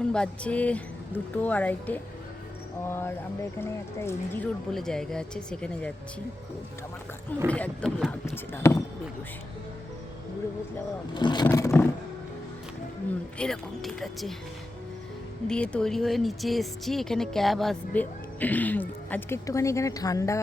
এখন বাজছে দুটো আড়াইটে আর আমরা এখানে একটা এমজি রোড বলে জায়গা আছে, সেখানে যাচ্ছি। আমার মুখে একদম লাগছে ঘুরে বসে। ঘুরে বসলে আবার এরকম ঠিক আছে। দিয়ে তৈরি হয়ে নিচে এসছি, এখানে ক্যাব আসবে। আজকে একটুখানি এখানে ঠান্ডা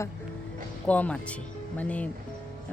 কম আছে মানে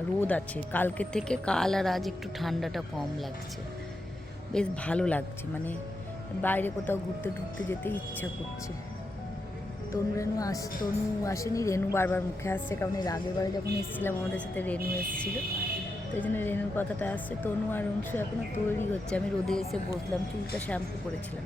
রোদ আছে। কালকের থেকে কাল আর আজ একটু ঠান্ডাটা কম লাগছে। বেশ ভালো লাগছে মানে বাইরে কোথাও ঘুরতে ঘুরতে যেতে ইচ্ছা করছে। তনু রেনু আস, তনু আসেনি, রেনু বারবার মুখে আসছে, কারণ এর আগের বারে যখন এসেছিলাম, আমাদের সাথে রেনু এসেছিল। তো এই জন্য রেনুর কথাটা আসছে, তনু আর অংশু এখনও তৈরি হচ্ছে। আমি রোদে এসে বসলাম, চুলটা শ্যাম্পু করেছিলাম।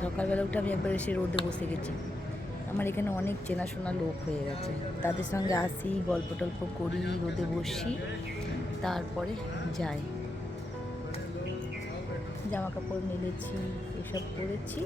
সকালবেলা উঠে আমি একবার এসে রোদে বসে গেছি। আমার এখানে অনেক চেনাশোনা লোক হয়ে গেছে। তাদের সঙ্গে আসি, গল্প টল্প করি, রোদে বসি, তারপরে যাই। জামা কাপড় মেলেছি, এসব করেছি।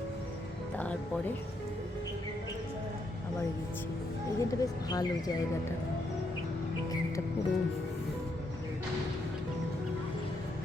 তারপরে আবার গেছি। এখানটা বেশ ভালো জায়গাটা। এখানটা পুরো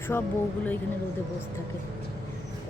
সব বউগুলো এখানে রোদে বসে থাকে।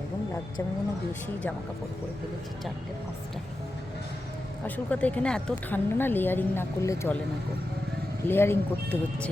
এবং লাগছে, আমি যেন বেশি জামা কাপড় পরে ফেলেছি, চারটে, পাঁচটা। আসল কথা এখানে এত ঠান্ডা না, লেয়ারিং না করলে চলে না গো। লেয়ারিং করতে হচ্ছে।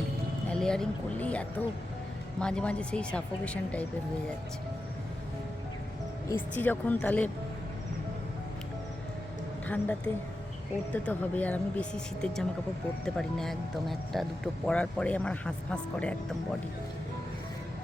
লেয়ারিং করলেই এত মাঝে মাঝে সেই সাফোকেশন টাইপের হয়ে যাচ্ছে। এসছি যখন, তাহলে ঠান্ডাতে পরতে তো হবে, আর আমি বেশি শীতের জামা কাপড় পরতে পারি না একদম। একটা, দুটো পরার পরে আমার হাঁস ফাঁস করে একদম বডি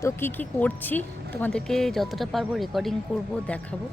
তো কি কি করছি, তোমাদেরকে যতটা পারব রেকর্ডিং করব, দেখাবো।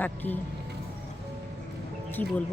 বাকি কি বলব?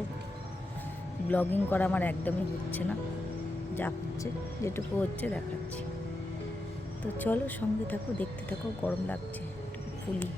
ব্লগিং করা আমার একদমই হচ্ছে না। যা হচ্ছে, যেটুকু হচ্ছে দেখাচ্ছি। তো চলো সঙ্গে থাকো, দেখতে থাকো, গরম লাগছে ফুলি।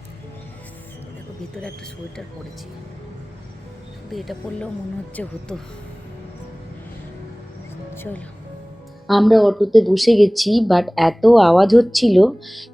ভিতরে একটা সোয়েটার পরেছি। শুধু এটা পরলেও মনে হচ্ছে হতো। চলো। আমরা অটোতে বসে গেছি বাট এত আওয়াজ হচ্ছিল,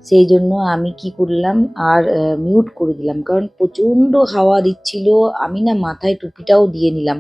সেই জন্য আমি কি করলাম আর মিউট করে দিলাম। কারণ প্রচণ্ড হাওয়া দিচ্ছিল, আমি না মাথায় টুপিটাও দিয়ে নিলাম।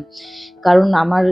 কারণ আমার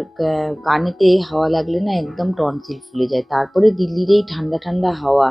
কানেতে হাওয়া লাগলে না একদম টনসিল ফুলে যায়। তারপরে দিল্লির এই ঠান্ডা ঠান্ডা হাওয়া,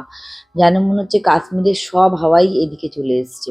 যেন মনে হচ্ছে কাশ্মীরের সব হাওয়াই এদিকে চলে এসছে।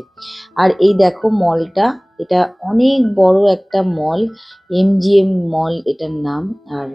আর এই দেখো মলটা, এটা অনেক বড় একটা মল এমজিএম মল এটার নাম। আর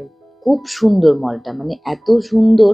খুব সুন্দর মলটা মানে এত সুন্দর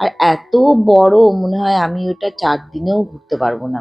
আর এত বড় মনে হয় আমি ওটা চার দিনেও ঘুরতে পারব না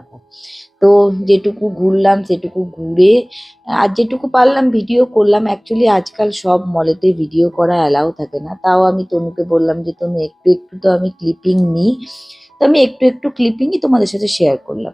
তো যেটুকু ঘুরলাম সেটুকু ঘুরে, আর যেটুকু পারলাম ভিডিও করলাম অ্যাকচুয়ালি আজকাল সব মলেতে ভিডিও করা অ্যালাউ থাকে না। তাও আমি তনুকে বললাম যে, তনু, একটু একটু তো আমি ক্লিপিং নিই। তো আমি একটু একটু ক্লিপিংই তোমাদের সাথে শেয়ার করলাম।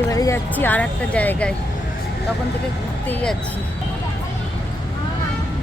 এবারে যাচ্ছি আর একটা জায়গায়। তখন থেকে ঘুরতেই যাচ্ছি।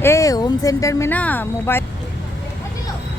ए होम सेंटर में ना मोबाइल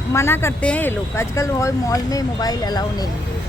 मना करते हैं ये लोग आजकल और मॉल में मोबाइल अलाउ नहीं है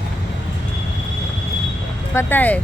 पता है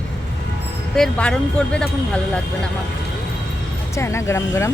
ফের বারণ করবে তখন ভালো লাগবে না আমার আচ্ছা है ना गरम गरम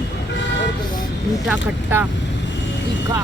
मीठा खट्टा तीखा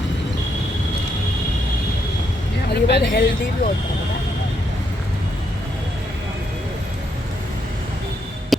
और ये बहुत हेल्दी भी होता है ना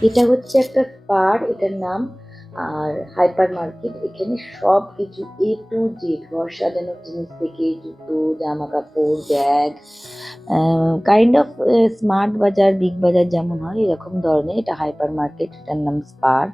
এটা হচ্ছে একটা পার্ক এটার নাম আর হাইপার মার্কেট এখানে সব কিছু এ টু জেড ঘর সাজানোর জিনিস থেকে জুতো জামা কাপড় bag kind of smart Bazaar big Bazaar যেমন হয়, এরকম ধরনের এটা হাইপার মার্কেট এটার নাম স্পার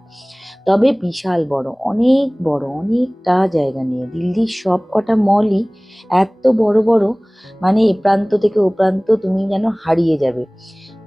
তবে বিশাল বড়, অনেক বড়, অনেকটা জায়গা নিয়ে। দিল্লির সব কটা মলই এত বড় বড় মানে এ প্রান্ত থেকে ও প্রান্ত তুমি যেন হারিয়ে যাবে।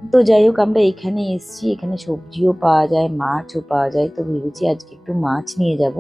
তো যাই হোক, আমরা এখানে এসেছি। এখানে সবজিও পাওয়া যায়, মাছও পাওয়া যায়। তো ভেবেছি আজকে একটু মাছ নিয়ে যাব।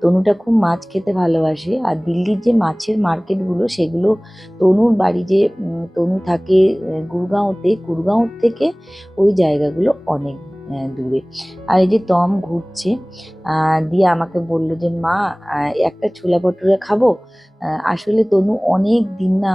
তনুটা খুব মাছ খেতে ভালোবাসে। আর দিল্লির যে মাছের মার্কেটগুলো, সেগুলো তনুর বাড়ি যে তনু থাকে গুরগাঁওতে গুরগাঁও থেকে ওই জায়গাগুলো অনেক দূরে। আর এই যে তম ঘুরছে দিয়ে আমাকে বলল যে, মা একটা ছোলা ভটুরে খাব? আসলে তনু অনেক দিন না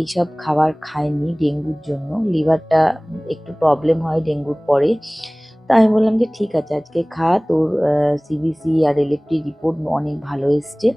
এইসব খাবার খায়নি ডেঙ্গুর জন্য। লিভারটা একটু প্রবলেম হয় ডেঙ্গুর পরে। তা আমি বললাম যে, ঠিক আছে, আজকে খা, তোর সিবিসি আর এলএফটি রিপোর্ট অনেক ভালো এসছে,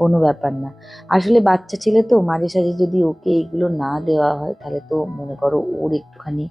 কোনো ব্যাপার না। আসলে বাচ্চা ছেলে তো, মাঝে সাঝে যদি ওকে এগুলো না দেওয়া হয়, তাহলে তো মনে করো ওর একটুখানি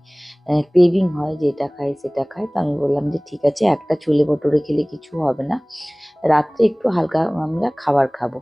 ক্রেভিং হয় যে, এটা খায়, সেটা খায়। তো আমি বললাম যে, ঠিক আছে, একটা ছোলে ভটোরে খেলে কিছু হবে না। রাত্রে একটু হালকা আমরা খাবার খাব।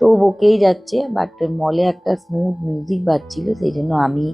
তো বকেই যাচ্ছে বাট মলে একটা স্মুথ মিউজিক বাজছিল, সেই জন্য আমি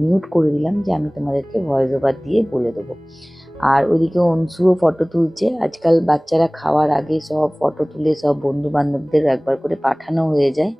মিউট করে দিলাম যে, আমি তোমাদেরকে ভয়েস ওভার দিয়ে বলে দেবো। আর ওইদিকে অংশুও ফটো তুলছে। আজকাল বাচ্চারা খাওয়ার আগে সব ফটো তুলে সব বন্ধু বান্ধবদের একবার করে পাঠানো হয়ে যায়।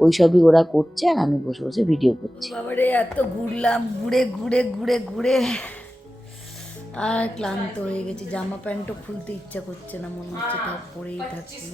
ওই সবই ওরা করছে আর আমি বসে বসে ভিডিও করছি। বাবারে এত ঘুরলাম ঘুরে ঘুরে ঘুরে ঘুরে। আর ক্লান্ত হয়ে গেছি জামা প্যান্টও খুলতে ইচ্ছা করছে না মনে হচ্ছে তা পরেই থাকছি।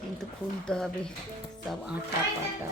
কিন্তু খুলতে হবে সব আটা পাটা।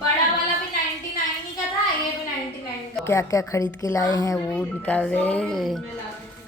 बड़ा वाला भी 99 ही का था ये भी 99 का क्या क्या खरीद के लाए हैं वो निकाल रहे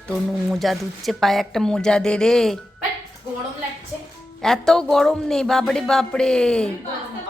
তনু মোজা ধুচ্ছে পায়ে একটা মোজা দে রে बट गरम লাগছে এত গরম নেই বাপরে বাপরে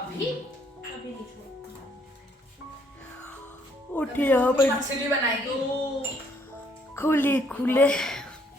अभी উঠে হবে मछली बनाएगी খুলে খুলে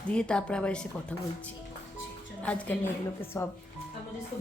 দিয়ে তারপর আবার এসে কথা বলছি আজকে আমি এগুলোকে সব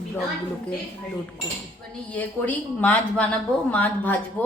ব্লগগুলোকে লোড করি। মানে ইয়ে করি মাছ বানাবো মাছ ভাজবো।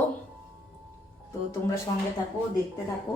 তো তোমরা সঙ্গে থাকো দেখতে থাকো।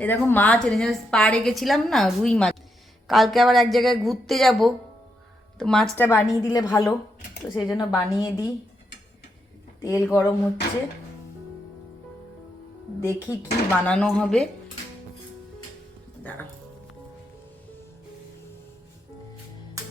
এই দেখো মাছ এনেছে পাড়ে গেছিলাম না রুই মাছ। কালকে আবার এক জায়গায় ঘুরতে যাব। তো মাছটা বানিয়ে দিলে ভালো তো সেই জন্য বানিয়ে দিই। তেল গরম হচ্ছে। দেখি কি বানানো হবে।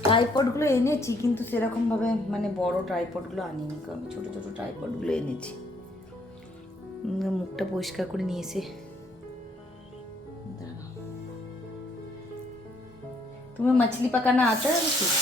ট্রাইপডগুলো এনেছি কিন্তু সেরকমভাবে মানে বড় ট্রাইপডগুলো আনিনি কারণ আমি ছোটো ছোটো ট্রাইপডগুলো এনেছি উম, মুখটা পরিষ্কার করে নিয়ে এসে দাঁড়াও। तुम्हें मछली पकाना आता है कुछ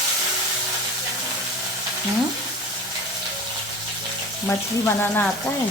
हम्म मछली बनाना आता है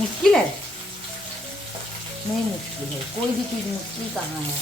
मुश्किल है नहीं मुश्किल है कोई भी चीज़ मुश्किल कहाँ है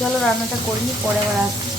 চলো রান্নাটা করিনি পরে আবার আসছি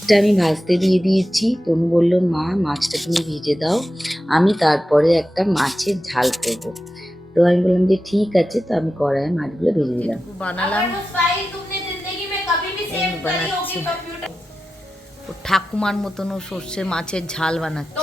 মাছটা আমি ভাজতে দিয়ে দিয়েছি তনু বলল মা মাছটা তুমি ভেজে দাও আমি তারপরে একটা মাছের ঝাল করব। তো আমি বললাম যে ঠিক আছে তো আমি কড়াইয়ে মাছগুলো ভেজে দিলাম। বানালাম। বানাচ্ছি। ঠাকুমার মতন সর্ষে মাছের ঝাল বানাচ্ছে।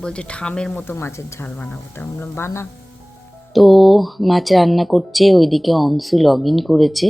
বলছে ঠামের মতো মাছের ঝাল বানাবো। তা বললাম বানা। তো মাছ রান্না করছে, ওইদিকে অংশু লগ ইন করেছে।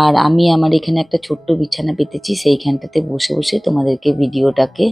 আর আমি আমার এখানে একটা ছোট্ট বিছানা পেতেছি, সেইখানটাতে বসে বসে তোমাদেরকে ভিডিওটাকে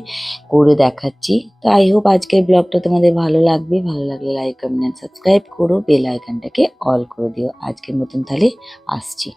করে দেখাচ্ছি। তো আই হোপ আজকের ব্লগটা তোমাদের ভালো লাগবে। ভালো লাগলে লাইক কমেন্ট সাবস্ক্রাইব করো। বেল আইকনটাকে অল করে দিও। আজকের মতন তাহলে আসছি।